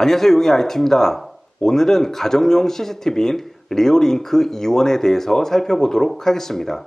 안녕하세요 용의 IT입니다. 오늘은 가정용 CCTV인 리오링크 E1에 대해서 살펴보도록 하겠습니다.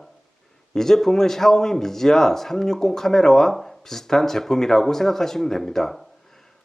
이 제품은 샤오미 미지아 360 카메라와 비슷한 제품이라고 생각하시면 됩니다.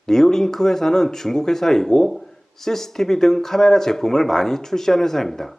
리오링크 회사는 중국 회사이고 CCTV 등 카메라 제품을 많이 출시하는 회사입니다.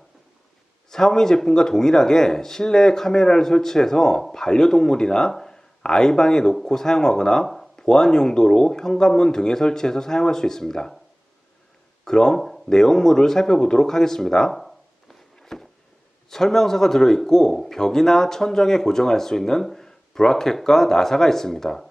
샤오미 제품과 동일하게 실내에 카메라를 설치해서 반려동물이나 아이방에 놓고 사용하거나 보안 용도로 현관문 등에 설치해서 사용할 수 있습니다. 그럼 내용물을 살펴보도록 하겠습니다. 설명서가 들어있고 벽이나 천정에 고정할 수 있는 브라켓과 나사가 있습니다.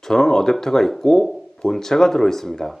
전원 어댑터가 있고 본체가 들어있습니다.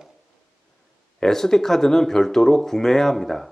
SD카드는 별도로 구매해야 합니다.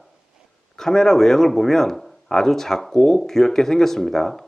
카메라 외형을 보면 아주 작고 귀엽게 생겼습니다.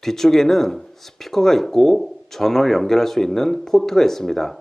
뒤쪽에는 스피커가 있고 전원을 연결할 수 있는 포트가 있습니다.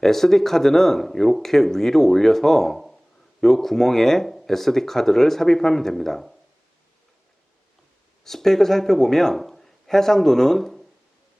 SD카드는 이렇게 위로 올려서 이 구멍에 SD카드를 삽입하면 됩니다. 스펙을 살펴보면 해상도는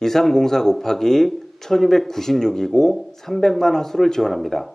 2304 곱하기 1296이고 300만 화소를 지원합니다.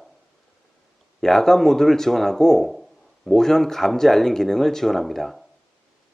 야간 모드를 지원하고 모션 감지 알림 기능을 지원합니다.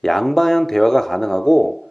양방향 대화가 가능하고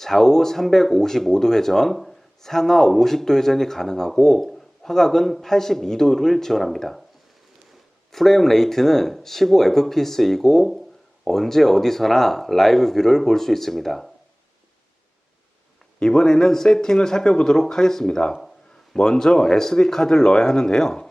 좌우 355도 회전, 상하 50도 회전이 가능하고 화각은 82도를 지원합니다. 프레임 레이트는 15fps이고 언제 어디서나 라이브 뷰를 볼 수 있습니다. 이번에는 세팅을 살펴보도록 하겠습니다. 먼저 SD 카드를 넣어야 하는데요.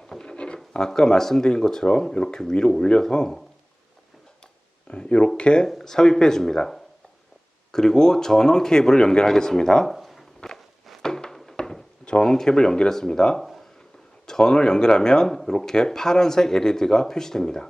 아까 말씀드린 것처럼 이렇게 위로 올려서 이렇게 삽입해 줍니다. 그리고 전원 케이블을 연결하겠습니다. 전원 케이블 연결했습니다. 전원을 연결하면 이렇게 파란색 LED가 표시됩니다.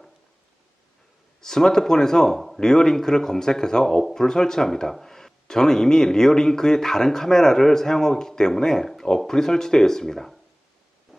스마트폰에서 리어링크를 검색해서 어플을 설치합니다. 저는 이미 리어링크의 다른 카메라를 사용하고 있기 때문에 어플이 설치되어 있습니다.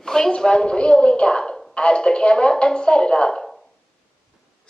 Please run Reolink app, add the camera and set it up.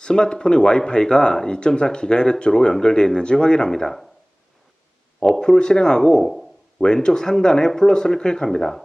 스마트폰의 와이파이가 2.4GHz로 연결되어 있는지 확인합니다. 어플을 실행하고 왼쪽 상단에 플러스를 클릭합니다.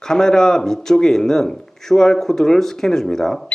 카메라 밑쪽에 있는 QR코드를 스캔해 줍니다.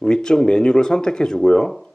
위쪽 메뉴를 선택해 주고요.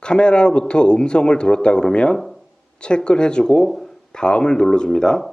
카메라로부터 음성을 들었다 그러면 체크를 해주고 다음을 눌러줍니다.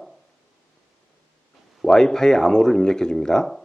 와이파이 암호를 입력해 줍니다.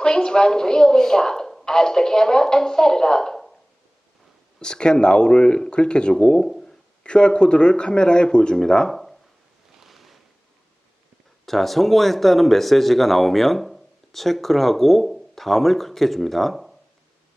Please run Reolink app, add the camera and set it up. 스캔 나우를 클릭해주고 QR코드를 카메라에 보여줍니다. 자, 성공했다는 메시지가 나오면 체크를 하고 다음을 클릭해줍니다.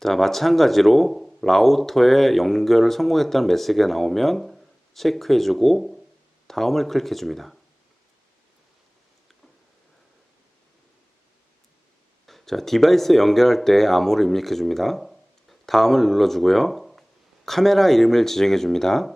자, 마찬가지로 라우터에 연결을 성공했다는 메시지가 나오면 체크해주고 다음을 클릭해 줍니다. 자, 디바이스 연결할 때 암호를 입력해 줍니다. 다음을 눌러주고요. 카메라 이름을 지정해 줍니다.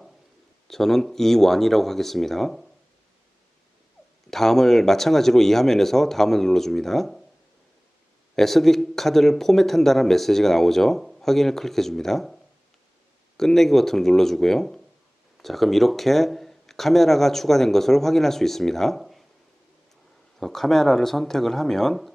저는 E1이라고 하겠습니다. 다음을 마찬가지로 이 화면에서 다음을 눌러줍니다. SD 카드를 포맷한다는 메시지가 나오죠. 확인을 클릭해 줍니다. 끝내기 버튼을 눌러주고요. 자, 그럼 이렇게 카메라가 추가된 것을 확인할 수 있습니다. 카메라를 선택을 하면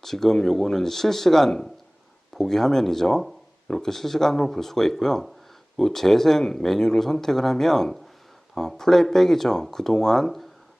지금 요거는 실시간 보기 화면이죠. 이렇게 실시간으로 볼 수가 있고요. 요 재생 메뉴를 선택을 하면 어, 플레이백이죠. 그동안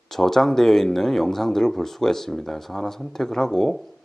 저장되어 있는 영상들을 볼 수가 있습니다. 그래서 하나 선택을 하고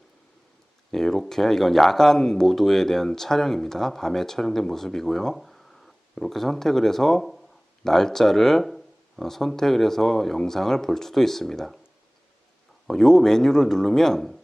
예, 이렇게 이건 야간 모드에 대한 촬영입니다. 밤에 촬영된 모습이고요. 이렇게 선택을 해서 날짜를 어, 선택을 해서 영상을 볼 수도 있습니다. 어, 요 메뉴를 누르면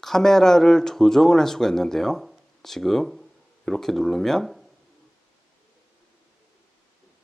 카메라를 조정을 할 수가 있는데요. 지금 이렇게 누르면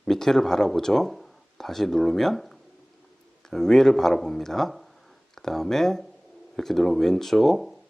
밑에를 바라보죠. 다시 누르면 위에를 바라봅니다. 그 다음에 이렇게 누르면 왼쪽,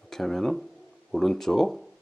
이렇게 하면은 오른쪽,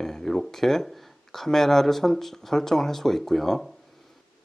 예, 이렇게 카메라를 선, 설정을 할 수가 있고요.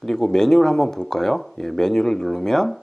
그리고 메뉴를 한번 볼까요? 예, 메뉴를 누르면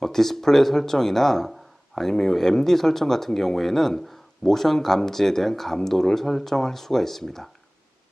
어, 디스플레이 설정이나 아니면 이 MD 설정 같은 경우에는 모션 감지에 대한 감도를 설정할 수가 있습니다.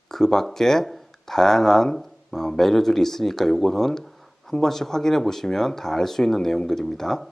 그 밖에 다양한 어, 메뉴들이 있으니까 요거는 한 번씩 확인해 보시면 다 알 수 있는 내용들입니다.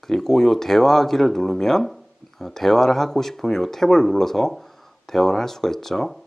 그리고 요 대화하기를 누르면 어, 대화를 하고 싶으면 요 탭을 눌러서 대화를 할 수가 있죠.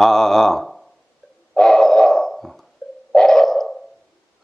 아, 아, 아.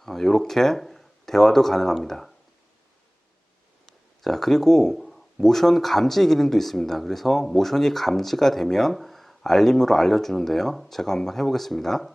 어, 이렇게 대화도 가능합니다. 자, 그리고 모션 감지 기능도 있습니다. 그래서 모션이 감지가 되면 알림으로 알려주는데요. 제가 한번 해보겠습니다.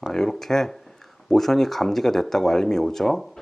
아, 이렇게 모션이 감지가 됐다고 알림이 오죠.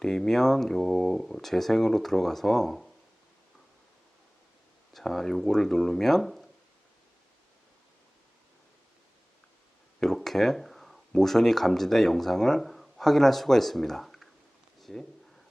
그러면 요 재생으로 들어가서 자, 요거를 누르면 이렇게 모션이 감지된 영상을 확인할 수가 있습니다.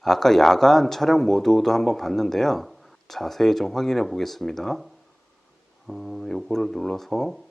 아까 야간 촬영 모드도 한번 봤는데요. 자세히 좀 확인해 보겠습니다. 어, 요거를 눌러서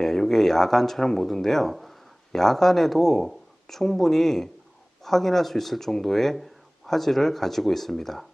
예, 요게 야간 촬영 모드인데요. 야간에도 충분히 확인할 수 있을 정도의 화질을 가지고 있습니다.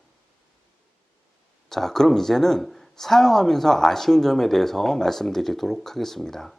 자, 그럼 이제는 사용하면서 아쉬운 점에 대해서 말씀드리도록 하겠습니다.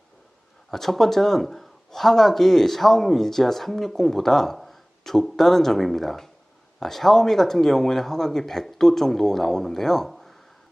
아, 첫 번째는 화각이 샤오미 미지아 360보다 좁다는 점입니다. 아, 샤오미 같은 경우에는 화각이 100도 정도 나오는데요.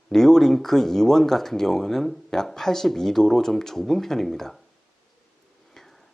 리오링크 2원 같은 경우에는 약 82도로 좀 좁은 편입니다.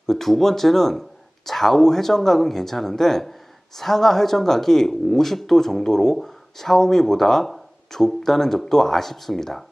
그 두 번째는 좌우 회전각은 괜찮은데 상하 회전각이 50도 정도로 샤오미보다 좁다는 점도 아쉽습니다.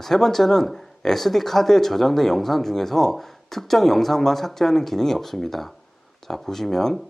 세 번째는 SD 카드에 저장된 영상 중에서 특정 영상만 삭제하는 기능이 없습니다. 자, 보시면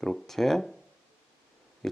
이렇게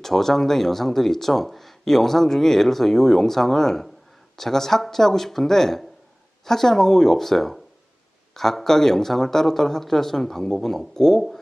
저장된 영상들이 있죠. 이 영상 중에 예를 들어서 이 영상을 제가 삭제하고 싶은데 삭제하는 방법이 없어요. 각각의 영상을 따로따로 삭제할 수 있는 방법은 없고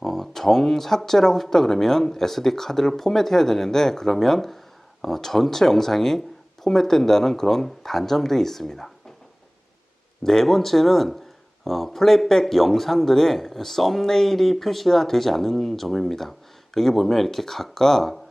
어, 정 삭제를 하고 싶다 그러면 SD 카드를 포맷해야 되는데 그러면 어, 전체 영상이 포맷된다는 그런 단점들이 있습니다. 네 번째는 어, 플레이백 영상들의 썸네일이 표시가 되지 않는 점입니다. 여기 보면 이렇게 각각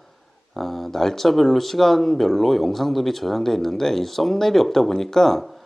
어, 날짜별로 시간별로 영상들이 저장되어 있는데 이 썸네일이 없다 보니까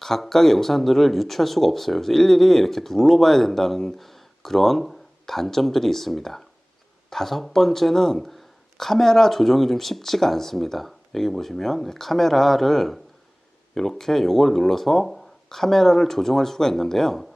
각각의 영상들을 유추할 수가 없어요. 그래서 일일이 이렇게 눌러봐야 된다는 그런 단점들이 있습니다. 다섯 번째는 카메라 조정이 좀 쉽지가 않습니다. 여기 보시면 카메라를 이렇게 요걸 눌러서 카메라를 조정할 수가 있는데요.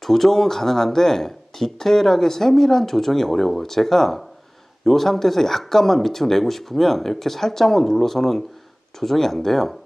조정은 가능한데 디테일하게 세밀한 조정이 어려워요. 제가 이 상태에서 약간만 밑으로 내고 싶으면 이렇게 살짝만 눌러서는 조정이 안 돼요.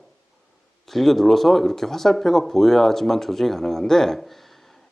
길게 눌러서 이렇게 화살표가 보여야지만 조정이 가능한데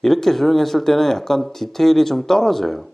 이렇게 조정했을 때는 약간 디테일이 좀 떨어져요.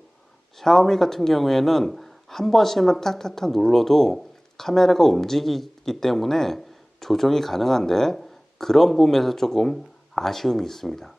샤오미 같은 경우에는 한 번씩만 탁탁탁 눌러도 카메라가 움직이기 때문에 조정이 가능한데 그런 부분에서 조금 아쉬움이 있습니다.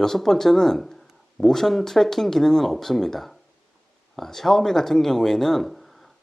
여섯 번째는 모션 트래킹 기능은 없습니다. 아, 샤오미 같은 경우에는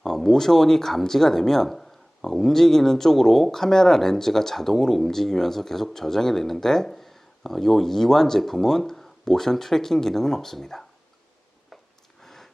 어, 모션이 감지가 되면 어, 움직이는 쪽으로 카메라 렌즈가 자동으로 움직이면서 계속 저장이 되는데 어, 이 이완 제품은 모션 트래킹 기능은 없습니다.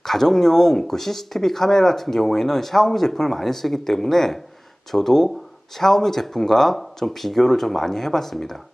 가정용 그 CCTV 카메라 같은 경우에는 샤오미 제품을 많이 쓰기 때문에 저도 샤오미 제품과 좀 비교를 좀 많이 해봤습니다.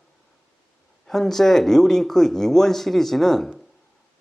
현재 리오링크 2원 시리즈는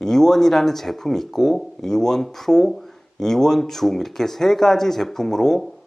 2원이라는 제품이 있고 2원 프로, 2원 줌 이렇게 세 가지 제품으로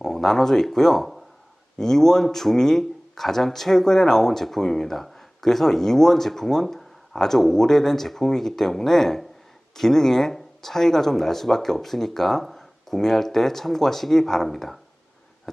어, 나눠져 있고요. 2원 줌이 가장 최근에 나온 제품입니다. 그래서 2원 제품은 아주 오래된 제품이기 때문에 기능에 차이가 좀 날 수밖에 없으니까 구매할 때 참고하시기 바랍니다.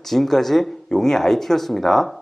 지금까지 용의 IT였습니다.